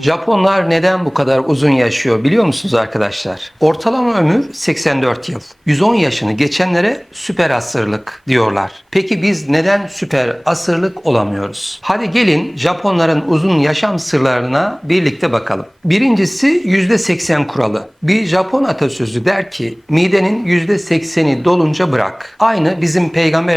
Japonlar neden bu kadar uzun yaşıyor biliyor musunuz arkadaşlar? Ortalama ömür 84 yıl. 110 yaşını geçenlere süper asırlık diyorlar. Peki biz neden süper asırlık olamıyoruz? Hadi gelin Japonların uzun yaşam sırlarına birlikte bakalım. Birincisi %80 kuralı. Bir Japon atasözü der ki midenin %80'i dolunca bırak. Aynı bizim Peygamber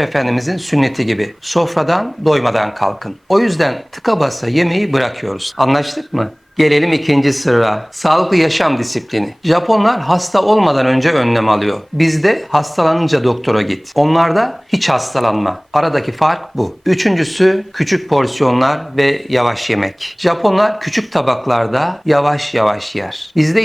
Efendimizin sünneti gibi. Sofradan doymadan kalkın. O yüzden tıka basa yemeği bırakıyoruz. Anlaştık mı? Gelelim ikinci sırra. Sağlıklı yaşam disiplini. Japonlar hasta olmadan önce önlem alıyor. Bizde hastalanınca doktora git. Onlarda hiç hastalanma. Aradaki fark bu. Üçüncüsü küçük porsiyonlar ve yavaş yemek. Japonlar küçük tabaklarda yavaş yavaş yer. Bizde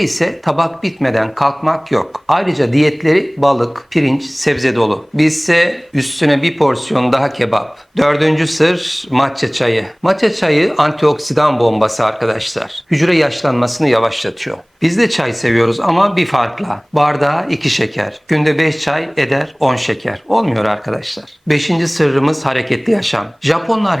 ise tabak bitmeden kalkmak yok. Ayrıca diyetleri balık, pirinç, sebze dolu. Bizse üstüne bir porsiyon daha kebap. Dördüncü sır matcha çayı. Matcha çayı antioksidan bombası arkadaşlar. Hücre yaşlanmasını yavaşlatıyor. Biz de çay seviyoruz ama bir farkla. Bardağa 2 şeker. Günde 5 çay eder 10 şeker. Olmuyor arkadaşlar. Beşinci sırrımız hareketli yaşam. Japonlar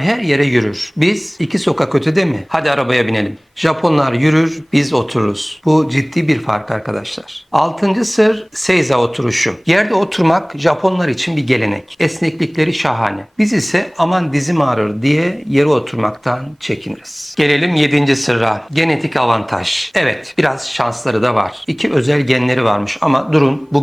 her yere yürür. Biz iki sokak ötede mi? Hadi arabaya binelim. Japonlar yürür, biz otururuz. Bu ciddi bir fark arkadaşlar. Altıncı sır seiza oturuşu. Yerde oturmak Japonlar için bir gelenek. Esneklikleri şahane. Biz ise aman dizim ağrır diye yere oturmaktan çekiniriz. Gelelim yedinci sırra. Genetik avantaj. Evet biraz şansları da var. İki özel genleri varmış ama durun bu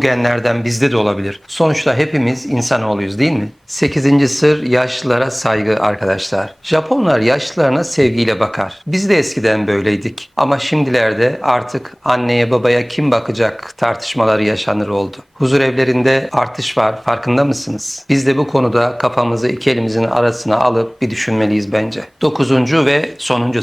genlerden bizde de olabilir. Sonuçta hepimiz insanoğluyuz değil mi? Sekizinci sır yaşlılara saygı arkadaşlar. Japonlar yaşlılarına sevgiyle bakar. Biz de eskiden böyleydik. Ama şimdilerde artık anneye babaya kim bakacak tartışmaları yaşanır oldu. Huzur evlerinde artış var farkında mısınız? Biz de bu konuda kafamızı iki elimizin arasına alıp bir düşünmeliyiz bence. Dokuzuncu ve sonuncu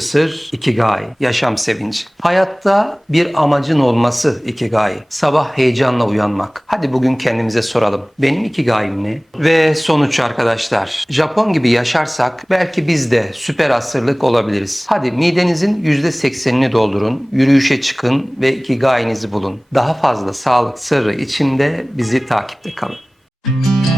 sır ikigai, yaşam sevinci. Hayatta bir amacın olması ikigai. Sabah heyecanla uyanmak. Hadi bugün kendimize soralım. Benim ikigai'm ne? Ve sonuç arkadaşlar. Japon gibi yaşarsak belki biz de süper asırlık olabiliriz. Hadi midenizin %80'ini doldurun, yürüyüşe çıkın ve ikigai'nizi bulun. Daha fazla sağlık sırrı içinde bizi takipte kalın.